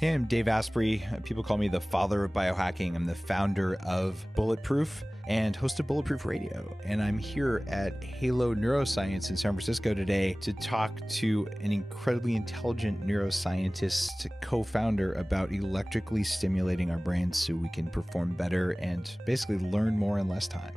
Hey, I'm Dave Asprey. People call me the father of biohacking. I'm the founder of Bulletproof and host of Bulletproof Radio. And I'm here at Halo Neuroscience in San Francisco today to talk to an incredibly intelligent neuroscientist, co founder about electrically stimulating our brains so we can perform better and basically learn more in less time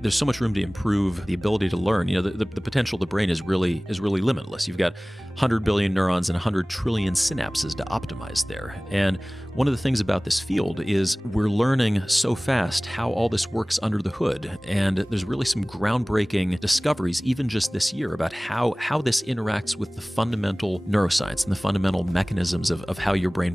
there's so much room to improve the ability to learn. You know, the, the, the, potential of the brain is really is really limitless. You've got 100 billion neurons and 100 trillion synapses to optimize there. And one of the things about this field is we're learning so fast how all this works under the hood. And there's really some groundbreaking discoveries, even just this year, about how, how this interacts with the fundamental neuroscience and the fundamental mechanisms of, of how your brain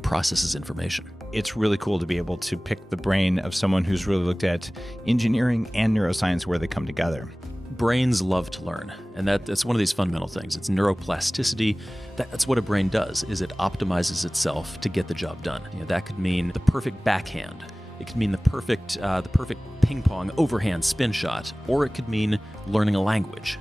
processes information. It's really cool to be able to pick the brain of someone who's really looked at engineering and neuroscience where they come together. Brains love to learn and that, that's one of these fundamental things. It's neuroplasticity. That's what a brain does is it optimizes itself to get the job done. You know, that could mean the perfect backhand. It could mean the perfect uh, the perfect ping pong overhand spin shot or it could mean learning a language.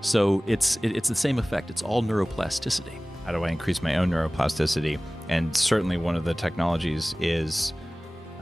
So it's it, it's the same effect. It's all neuroplasticity. How do i increase my own neuroplasticity? And certainly one of the technologies is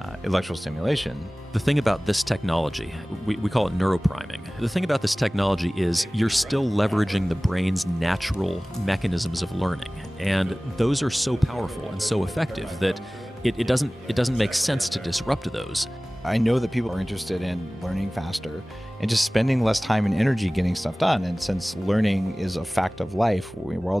uh, electrical stimulation the thing about this technology, we, we call it neuropriming. The thing about this technology is you're still leveraging the brain's natural mechanisms of learning. And those are so powerful and so effective that it, it doesn't it doesn't make sense to disrupt those. I know that people are interested in learning faster and just spending less time and energy getting stuff done. And since learning is a fact of life, we're all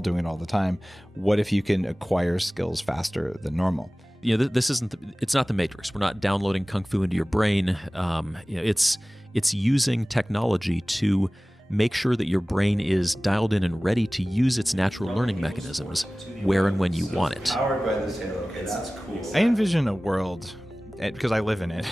doing it all the time. What if you can acquire skills faster than normal? you know, this isn't. The, it's not the Matrix. We're not downloading kung fu into your brain. Um, you know, it's it's using technology to make sure that your brain is dialed in and ready to use its natural learning mechanisms where and when you want it. Powered by this halo. Okay, that's cool. I envision a world, because I live in it,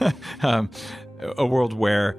um, a world where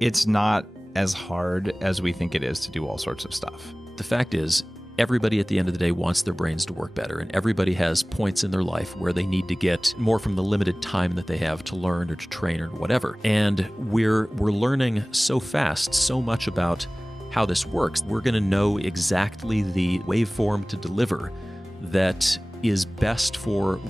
it's not as hard as we think it is to do all sorts of stuff. The fact is, everybody at the end of the day wants their brains to work better, and everybody has points in their life where they need to get more from the limited time that they have to learn or to train or whatever. And we're we're learning so fast, so much about how this works. We're going to know exactly the waveform to deliver that is best for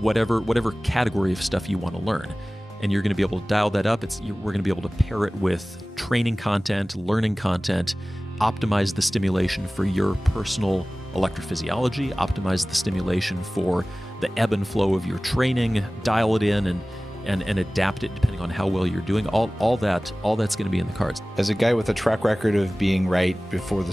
whatever whatever category of stuff you want to learn and you're going to be able to dial that up. It's, we're going to be able to pair it with training content, learning content, optimize the stimulation for your personal electrophysiology, optimize the stimulation for the ebb and flow of your training, dial it in and and, and adapt it depending on how well you're doing. All, all that all that's going to be in the cards. As a guy with a track record of being right before the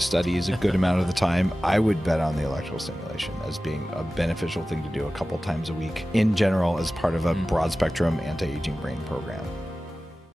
study is a good amount of the time, I would bet on the electrical stimulation as being a beneficial thing to do a couple times a week in general as part of a mm. broad spectrum anti-aging brain program.